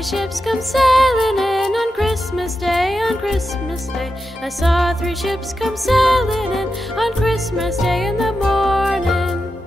Three ships come sailing in on Christmas Day, on Christmas Day. I saw three ships come sailing in on Christmas Day in the morning.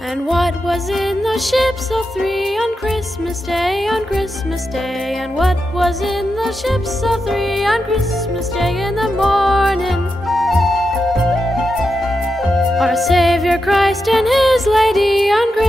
And what was in those ships of three on Christmas Day, on Christmas Day? And what was in those ships of three on Christmas Day in the morning? Our Savior Christ and His Lady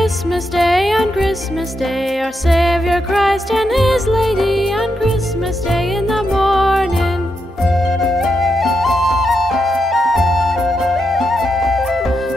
Christmas Day, on Christmas Day. Our Savior Christ and His Lady on Christmas Day in the morning.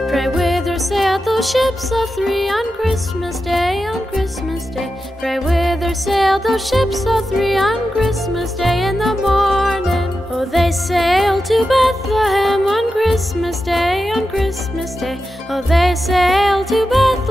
Pray whither sailed those ships of three on Christmas Day, on Christmas Day. Pray whither sailed those ships of three on Christmas Day in the morning. Oh, they sailed to Bethlehem on Christmas Day, on Christmas Day. Oh, they sailed to Bethlehem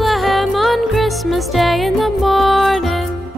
Christmas Day in the morning.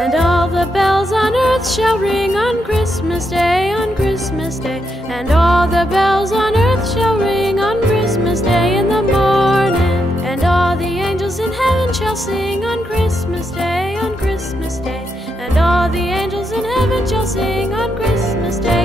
And all the bells on earth shall ring on Christmas Day, on Christmas Day. And all the bells on earth shall ring on Christmas Day in the morning. And all the angels in heaven shall sing on Christmas Day, on Christmas Day. And all the angels in heaven shall sing on Christmas Day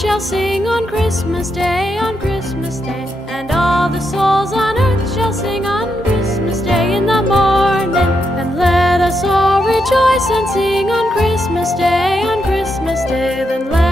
shall sing on Christmas Day, on Christmas Day. And all the souls on earth shall sing on Christmas Day in the morning. And let us all rejoice and sing on Christmas Day, on Christmas Day. Then let